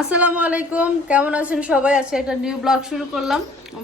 আসসালামু আলাইকুম, কেমন আছেন সবাই? আজকে একটা নিউ ব্লগ শুরু করলাম।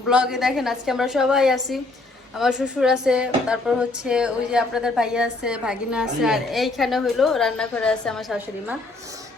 ব্লগে দেখেন, আজকে আমরা সবাই আছি। আমার শ্বশুর আছে, তারপর হচ্ছে ওই যে আপনাদের ভাইয়া আছে, ভাগিনা আছে, আর এইখানে হইল রান্নাঘরে আছে আমার শাশুড়ি মা।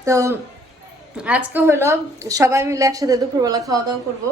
তো আজকে হলো সবাই মিলে একসাথে দুপুরবেলা খাওয়া দাওয়া করব।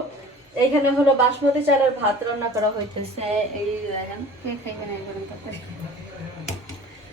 এইখানে হলো বাসমতি চালের ভাত রান্না করা হইতেছে। এই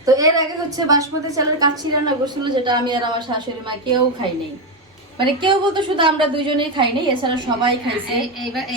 তো এর আগে হচ্ছে বাসমতি চালের কাচ্চি রান্না করছিল, যেটা আমি আর আমার শাশুড়ি মা কেউ খাই নাই। মানে কেউ বলতো শুধু আমরা দুজনেই খাই নাই এছাড়া সবাই খাইছে।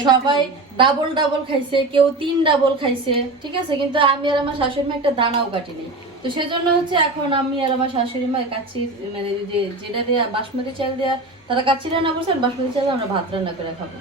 সবাই ডাবল ডাবল খাইছে কেউ তিন ডাবল খাইছে ঠিক আছে? কিন্তু আমি আর আমার শাশুড়ি মা একটা দানাও কাটিনি। তো সেজন্য হচ্ছে এখন আমি আর আমার শাশুড়ি মা কাচ্চি মানে যে যেটা দেয়া বাসমতি চাল দেয়া তারা কাচ্চি রান্না করছে আর বাসমতি চাল আমরা ভাত রান্না করে খাব।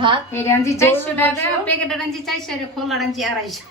ভাত এই রাঞ্জি চারশো টাকা। প্যাকেট রাঞ্জি চারশো খোলা রাঞ্জি আড়াইশো।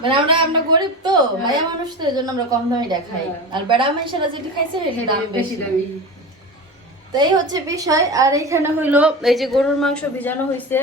মানে আমরা আমরা গরিব তো মায়া মানুষ তো এই জন্য আমরা কম দামে দেখাই আর বেড়া মানুষেরা যেটা খাইছে সেটা দাম বেশি তো এই হচ্ছে বিষয় আর এইখানে হইল এই যে গরুর মাংস ভিজানো হয়েছে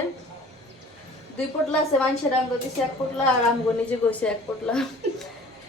দুই পোটলা আছে মাংসের আঙ্গ দিছে এক পোটলা আর আমগো নিজে গইছে এক পোটলা।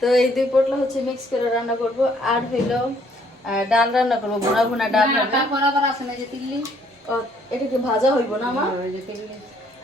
তো এই দুই পোটলা হচ্ছে মিক্স করে রান্না করব। আর হইল ডাল রান্না করব ভুনা ভুনা ডাল তারপর আবার আছে না যে তিল্লি। এটা কি ভাজা হইব না মা?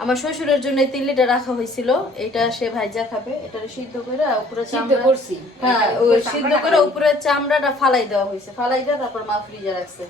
আমার শ্বশুরের জন্য এই তিল্লিটা রাখা হয়েছিল। এটা সে ভাইজা খাবে। এটা সিদ্ধ করে উপরে সিদ্ধ চামড়া করছি। হ্যাঁ সিদ্ধ করে উপরে চামড়াটা ফালাই দেওয়া হয়েছে। ফালাই দেওয়া তারপর মা ফ্রিজে রাখছে।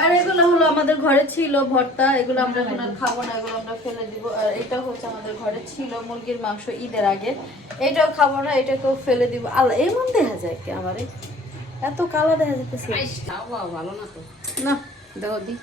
আর এগুলো হলো আমাদের ঘরে ছিল ভর্তা। এগুলো আমরা এখন আর খাব না এগুলো আমরা ফেলে দিব। আর এটা হচ্ছে আমাদের ঘরে ছিল মুরগির মাংস ঈদের আগে। এটাও খাব না এটাকেও ফেলে দিব। আল্লাহ এমন দেখা যায় কি আমারে? এত কালা দেখা যেতেছে ভালো না তো না দেখো দি।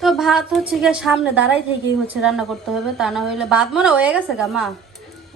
তো ভাত হচ্ছে গিয়ে সামনে দাঁড়াই থেকেই হচ্ছে রান্না করতে হবে তা না হইলে ভাত মনে হয়ে গেছে গা মা?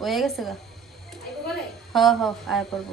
হয়ে গেছে গা। হ হ আয় করব।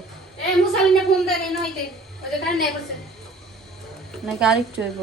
নাকি আরেকটু হইব?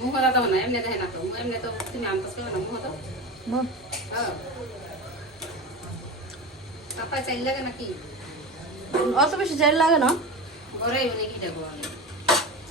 মুখ দাও না এমনি দেখে না তো। এমনি তো তুমি করবে না মুখ দাও হ্যাঁ। আপা চাইল লাগে নাকি অত বেশি জাল লাগে না?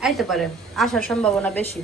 আইতে পারে আসার সম্ভাবনা বেশি।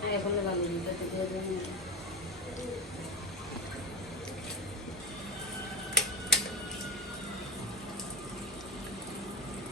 দিয়ে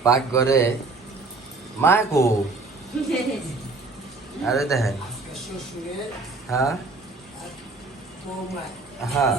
পাক করে মা কো? আরে দেখেন। হ্যাঁ? হ্যাঁ।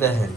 দেখেন।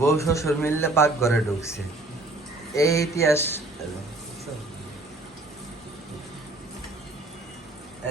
বউ শ্বশুর মিললে পাক ঘরে ঢুকছে। এই ইতিহাস।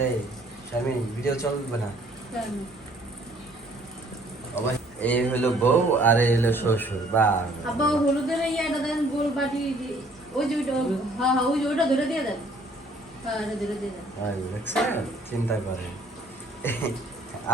এই স্বামী ভিডিও চলবে না? এই হলো বউ আর এই হলো শ্বশুর বা আব্বা হলুদের ইয়াটা দেন গোল বাটি ওই যে ওইটা হ্যাঁ হ্যাঁ ওই যে ওইটা ধরে দিয়ে দেন। হ্যাঁ ধরে দিয়ে দেন। ভাই, চিন্তা করেন।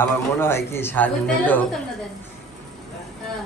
আমার মনে হয় কি তেলের নিল হ্যাঁ।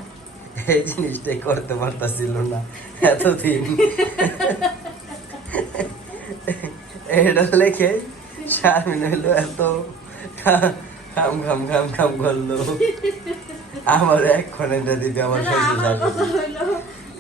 এই জিনিসটাই করতে পারতাছিল না এতদিন। এটা লেখে শারমিন হইল এত খাম খাম খাম খাম করল। আমার এক্ষণ এটা দিতে আমার শ্বশুর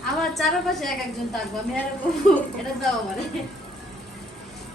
আমার চারপাশে এক একজন থাকব আমি এরকম এটা দাও আমারে।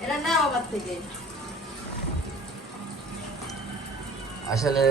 এটা নাও আমার থেকে। আসলে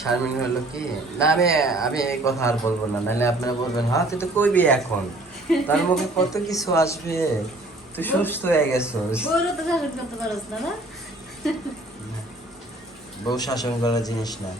শারমিন হলো কি? না আমি আমি এই কথা আর বলব না নাহলে আপনারা বলবেন হ্যাঁ তুই তো কইবি এখন। তার মুখে কত কিছু আসবে? তুই সুস্থ হয়ে না বউ শাসন করার জিনিস না।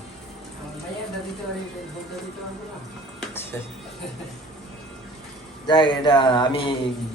যাক এটা আমি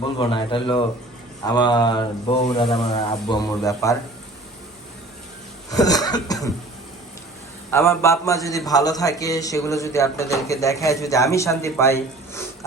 বলব না এটা হলো আমার বউর আর আমার আব্বু আম্মুর ব্যাপার। আমার বাপ মা যদি ভালো থাকে সেগুলো যদি আপনাদেরকে দেখায় যদি আমি শান্তি পাই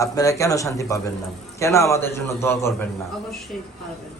আপনারা কেন শান্তি পাবেন না? কেন আমাদের জন্য দোয়া করবেন না? অবশ্যই পারবেন।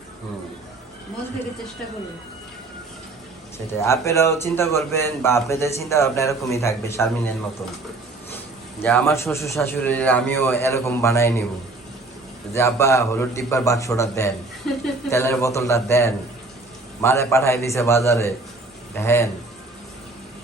মন থেকে চেষ্টা করবেন সেটাই। আপনারাও চিন্তা করবেন বা আপনাদের চিন্তা ভাবনা এরকমই থাকবে শারমিনের মতন। যে আমার শ্বশুর শাশুড়ি আমিও এরকম বানাই নিব। যে আব্বা হলুদ ডিব্বার বাক্সটা দেন তেলের বোতলটা দেন মারে পাঠাই দিছে বাজারে দেখেন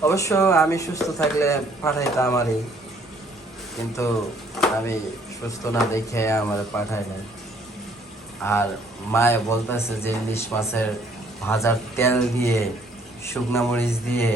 অবশ্য আমি সুস্থ থাকলে পাঠাইতাম আমারই কিন্তু আমি সুস্থ না দেখে আমার পাঠাই নাই। আর মায়ে বলতেছে যে ইলিশ মাছের ভাজার তেল দিয়ে শুকনা মরিচ দিয়ে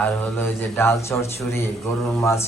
আর হলো ওই যে ডাল চচ্চড়ি গরুর মাছ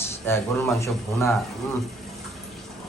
গরুর মাংস ভুনা।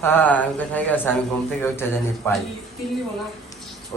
হ্যাঁ আমি কোথায় গেছে আমি ঘুম থেকে ওইটা জানি পাই।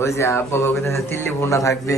ওই যে আব্বা বাবু তিল্লি ভুনা থাকবে।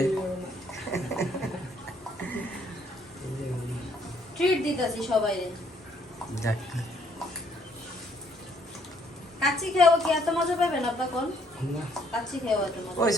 ট্রিট দিতেছি সবাই কাচ্চি খাওয়া কি এত মজা পাবেন কোন? কাচ্চি খাওয়া এত মজা ওই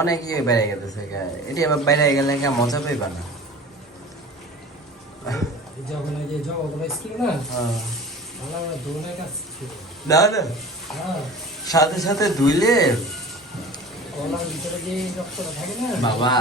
অনেক ইয়ে বেড়ে গেছে এটি আবার বেড়ে গেলে কে মজা পাইবা না। যখন এই যে জগৎ ছিল না হ্যাঁ। আমরা দোনে কাজ না না। সাথে সাথে ধুইলে কলার ভিতরে যে রক্তটা না বাবা।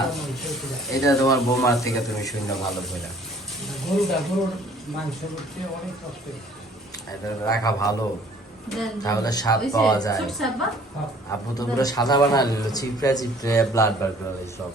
এটা তোমার বৌমার থেকে তুমি শূন্য ভালো করে। গরুটা গরুর মাংস হচ্ছে অনেক কষ্ট। এটা রাখা ভালো। তাহলে স্বাদ পাওয়া যায়। আপু তো পুরো সাদা বানা নিল চিপড়ে চিপড়ে ব্লাড বার করে সব।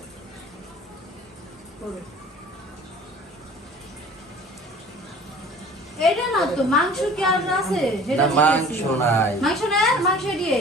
এটা না তো মাংস কি আর আছে? সেটা মাংস নাই। মাংস না মাংস দিয়ে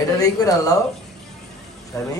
এটা এই করে আলাও তুমি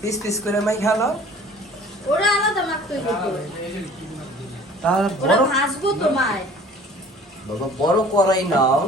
পিস পিস করে মাই খালো ওরা আলাদা মাখতে হইবে তো। তাহলে বড় ভাজবো তো মায় বাবা বড় করাই নাও।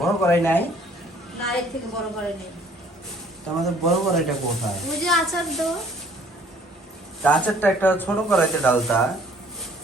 বড় করাই নাই? না এর থেকে বড় করে নেই আমাদের বড় করাইটা কোথায়? ওই যে আচার দো আচারটা একটা ছোট করাইতে ডালটা।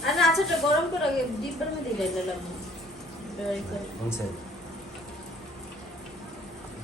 আর আচারটা গরম করে আগে ডিব্বার মধ্যে দিলাম বুঝছে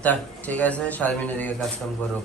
তা ঠিক আছে শারমিনের দিকে কাজ কাম করো।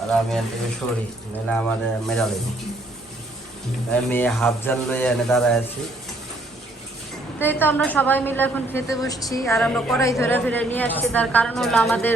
আর আমি এর থেকে সরি নাহলে আমার মেরা লাগবে আমি হাফ জান লই এনে দাঁড়ায় আছি। তাই তো আমরা সবাই মিলে এখন খেতে বসছি আর আমরা কড়াই ধরে ফিরে নিয়ে আসছি। তার কারণ হলো আমাদের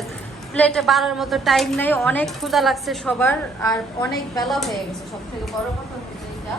প্লেটে বাড়ার মতো টাইম নেই অনেক ক্ষুধা লাগছে সবার আর অনেক বেলা হয়ে গেছে সব থেকে বড় কথা হচ্ছে এইটা।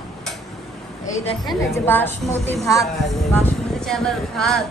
এই দেখেন এই যে বাসমতি ভাত বাসমতি চালের ভাত।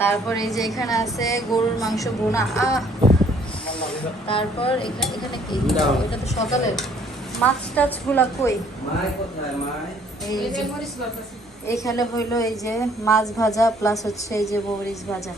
তারপর এই যে এখানে আছে গরুর মাংস বোনা আহ। তারপর এখানে এখানে কি? এটা তো সকালের। মাছ টাছগুলা কই এইখানে হইল এই যে মাছ ভাজা প্লাস হচ্ছে এই যে মরিচ ভাজা।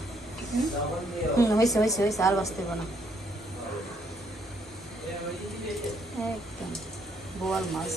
হুম হয়েছে হয়েছে হয়েছে আর বাঁচতে না। একদম বোয়াল মাছ।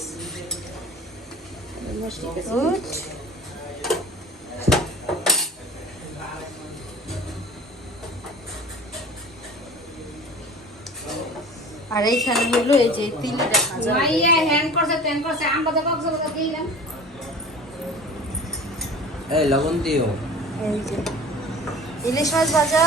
আর এইখানে হইল এই যে তিনটা ভাজা মাইয়া হ্যান করছে, ত্যান করছে, আম বাদা কক্সবাজার দিলাম। এই লবণ দিও। এই যে। ইলিশ মাছ ভাজা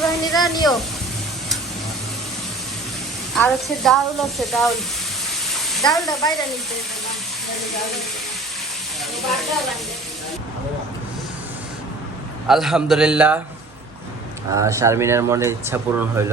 বাহিনীরা নিও। আর হচ্ছে ডাউল আছে ডাউল। ডাউলটা বাইরে নিতে আলহামদুলিল্লাহ। আহ, শারমিনের মনে ইচ্ছা পূরণ হইল।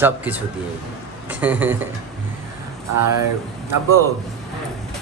সব কিছু দিয়ে। আর আব্বু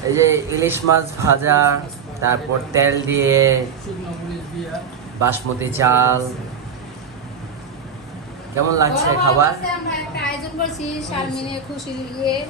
এই যে ইলিশ মাছ ভাজা তারপর তেল দিয়ে দিয়া বাসমতি চাল কেমন লাগছে খাবার? আমরা একটা আয়োজন করছি খুশি এই,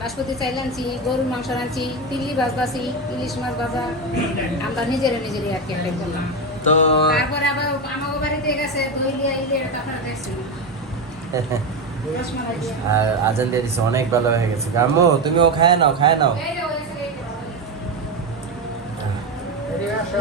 বাসমতি চাইল আনছি গরুর মাংস আনছি তিল্লি ভাজবাছি ইলিশ মাছ ভাজা। আমরা নিজেরা নিজেরই আর কি করলাম। তো তারপরে আবার আমাকে বাড়িতে গেছে দই লিয়া ইলে এটা আপনারা দেখছেন রসমালাই দিয়ে। আর আজান দিয়ে দিছে অনেক ভালো হয়ে গেছে। আম্মু তুমিও খায় নাও খায় নাও।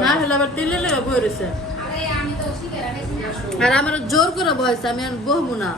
না হলে আবার তেলে লেগে বই রয়েছে আমি আর আমার জোর করে বয়স আমি আর বহবো না।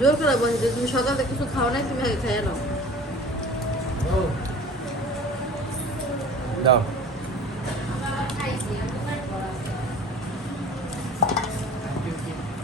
জোর করে বয়স তুমি সকাল কিছু খাও নাই তুমি আগে খেয়ে নাও। দাও।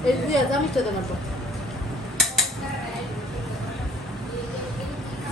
এই দিয়ে জামিটা দেবো তো।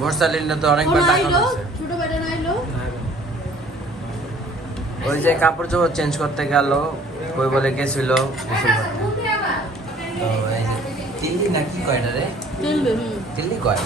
মোরসালিনটা তো অনেকবার ছোট আইলো ওই যে কাপড় চোপড় চেঞ্জ করতে গেল কই বলে গেছিল গোসল করতে। তো এই যে তিল্লি না কি কয়টা রে তিল্লি কয়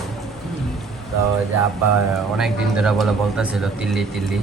তো ওই যে আব্বা অনেক দিন ধরে বলে বলতেছিল তিল্লি তিল্লি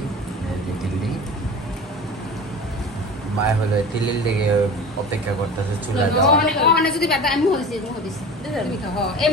এই যে তিল্লি মায় হলো তিল্লির দিকে অপেক্ষা করতেছে চুলা হ্যাঁ,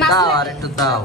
দাও আর একটু দাও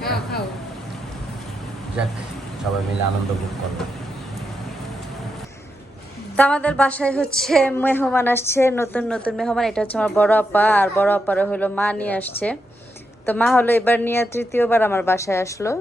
খাও খাও যাক সবাই মিলে আনন্দ ভোগ তো আমাদের বাসায় হচ্ছে মেহমান আসছে নতুন নতুন মেহমান। এটা হচ্ছে আমার বড় আপা আর বড় আপারে হলো মা নিয়ে আসছে। তো মা হলো এবার নিয়ে তৃতীয়বার আমার বাসায় আসলো।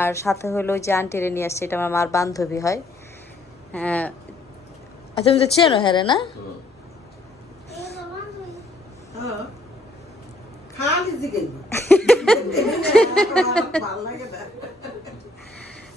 আর সাথে হলো ওই যে আন্টিরে নিয়ে আসছে এটা আমার মার বান্ধবী হয়। হ্যাঁ। তুমি তো চেনো হ্যাঁ না খালি জিগাইব ভালো লাগে না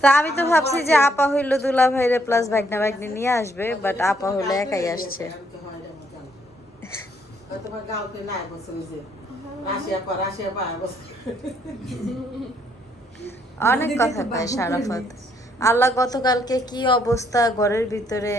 তা আমি তো ভাবছি যে আপা হইল দুলা ভাইরে প্লাস ভাগনা ভাগ্নি নিয়ে আসবে বাট আপা হলো একাই আসছে। অনেক কথা পায় সারাফত আল্লাহ গতকালকে কি অবস্থা ঘরের ভিতরে?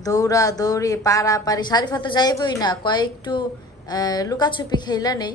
দৌড়া দৌড়ি পাড়া পারি শারিফা তো যাইবই না কয়েকটু আহ, লুকাছুপি খেলা নেই।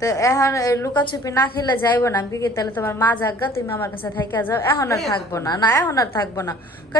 তো এখন লুকাছুপি না খেলে যাইবো না আমি কি তাহলে তোমার মা জাগা তুমি আমার কাছে থাইকা যাও। এখন আর থাকব না না এখন আর থাকব না।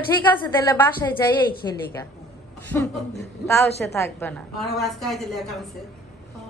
ঠিক আছে তাহলে বাসায় যাই এই খেলি গা। তাও সে থাকবে না।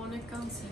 অনেক কামছে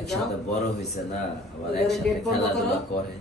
একসাথে বড় হয়েছে না আবার একসাথে খেলাধুলা করে।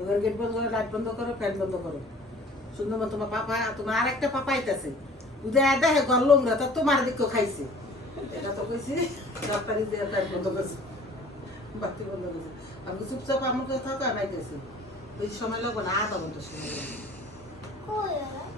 ওদের গেট বন্ধ করো লাইট বন্ধ করো ফ্যান বন্ধ করো। সুন্দর মতো তোমার পাপা তোমার আরেকটা পাপা আইতাছে। উদয় দেখে গরলুম না তো তোমার দিকেও খাইছে। এটা তো কইছি ডাক্তারি দিয়ে ফ্যান বন্ধ করছে। বাতি বন্ধ করছে। আমি চুপচাপ আমার কথা থাকো আমি আইতেছি। বেশি সময় লাগবে না আধা ঘণ্টা সময় লাগবে।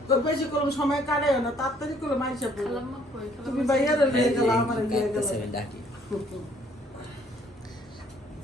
তো বেশি করলাম সময় না তাড়াতাড়ি তুমি বাইরে আমার ডাকি।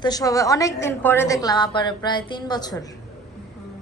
তো সবাই অনেক দিন পরে দেখলাম আবার প্রায় তিন বছর।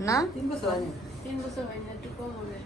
না? তিন বছর হয়নি। তিন বছর না একটু কম হবে।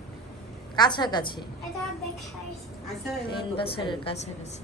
কাছাকাছি। আচ্ছা তিন বছরের কাছাকাছি।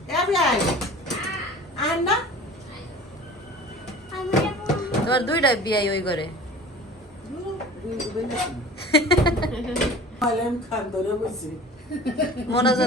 তোমার দুইটা বিয়াই ওই করে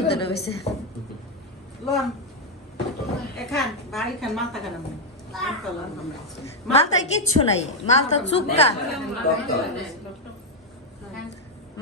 দিল বেশি এখান ভাই খান মাথা খান মালটায় কিচ্ছু নাই। মালটা চুপকা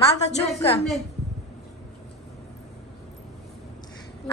মালটা চুপকা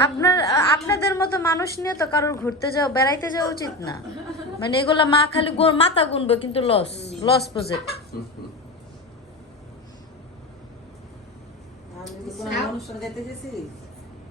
আপনার, আপনাদের মতো মানুষ নিয়ে তো কারোর ঘুরতে যাওয়া, বেড়াইতে যাওয়া উচিত না। মানে এগুলা মা খালি মাথা গুনবে কিন্তু লস লস প্রজেক্ট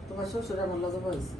তোমার শ্বশুর আমার বসেছি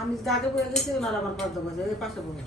আমি যাকে বলে গেছি ওনার আমার পাশে বসে। এই পাশে বসে।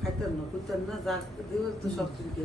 খাইতেন না খুঁজতেন না যা দিব তো সব চুলকে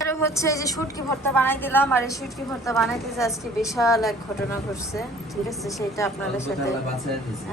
আর হচ্ছে এই যে শুটকি ভর্তা বানাই দিলাম আর এই শুটকি ভর্তা বানাইতে যে আজকে বিশাল এক ঘটনা ঘটছে ঠিক আছে? সেটা আপনাদের সাথে।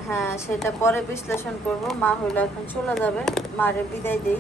হ্যাঁ সেটা পরে বিশ্লেষণ করব। মা হইল এখন চলে যাবে। মারে বিদায় দেই।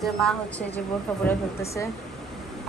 যে মা হচ্ছে যে বোরখা পরে ফেলতেছে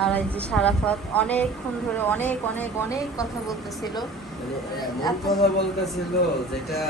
আর এই যে সারাফাত অনেকক্ষণ ধরে অনেক অনেক অনেক কথা বলতেছিল। মানে কথা বলতেছিল যেটা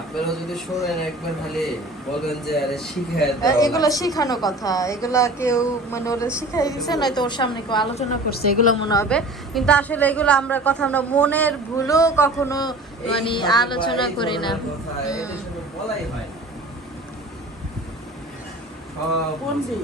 আপনারা যদি শোনেন একবার খালি বলবেন যে আরে শিখায় এগুলো শেখানো কথা। এগুলা কেউ মানে ওরা শিখাই দিচ্ছে নয়তো ওর সামনে কেউ আলোচনা করছে এগুলো মনে হবে। কিন্তু আসলে এগুলো আমরা কথা আমরা মনের ভুলও কখনো মানে আলোচনা করি না। বলাই হয়। কোন দিন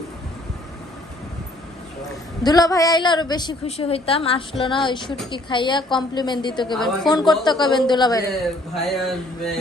দুলা ভাই আইলে আরও বেশি খুশি হইতাম। আসলো না ওই শুটকি খাইয়া কমপ্লিমেন্ট দিতে কবেন। ফোন করতে কবেন দুলা ভাই ভাই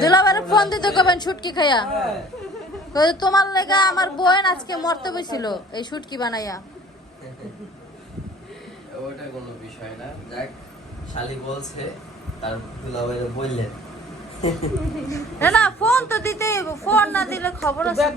দুলা ভাইয়ের ফোন দিতে কবেন শুটকি খাইয়া। কই তোমার লেগা আমার বোন আজকে মরতে বইছিল এই শুটকি বানাইয়া। ওটা কোনো বিষয় না। যাক শালি বলছে তার দুলাভাইরে বললেন। না না ফোন তো দিতেই ফোন না দিলে খবর আছে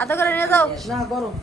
আতো করে নিয়ে যাও। না গরম।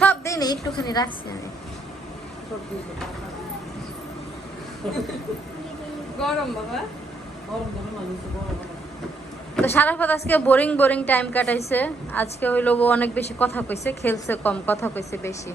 সব দিন একটুখানি রাখছি আমি। গরম বাবা। গরম গরম মানুষ গরম তো সারাফাত আজকে বোরিং বোরিং টাইম কাটাইছে। আজকে হইল ও অনেক বেশি কথা কইছে খেলছে কম কথা কইছে বেশি।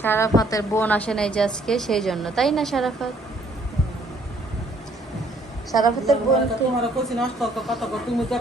সারাফাতের বোন আসে নাই যে আজকে সেই জন্য। তাই না সারাফাত? সারাফাতের বোন তোমার কইছি নষ্ট কত তুমি তো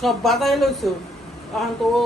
সব বাধাই লইছো। এখন তো ও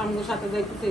আমার সাথে যাইতেছে।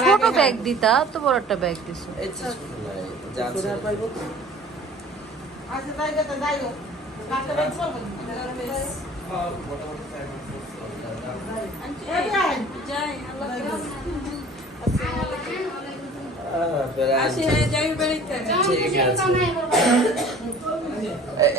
ছোট ব্যাগ দিতা তো বড় একটা ব্যাগ দিছো। আচ্ছা। যাই গেছে যাই হোক কাছে যাই চলবে। যাই আল্লাহ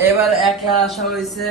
এবার একা আসা হয়েছে।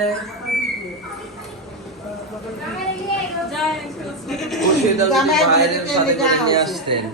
বাইরের সাথে করে নিয়ে আসতেন।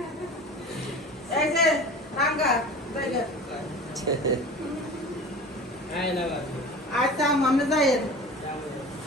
আচ্ছা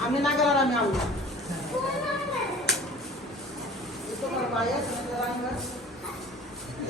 আমি না গেলাম আমি আল্লাহ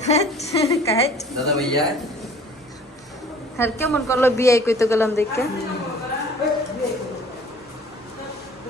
তোমার ভাই আছে না রাঙ্গা কাহেট দাদা ভাইয়া আর কেমন করল বিয়ে কইতে গেলাম দেখে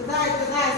যাই যাই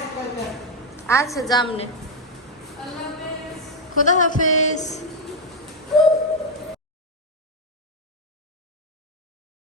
আচ্ছা জামনে খুদা হাফেজ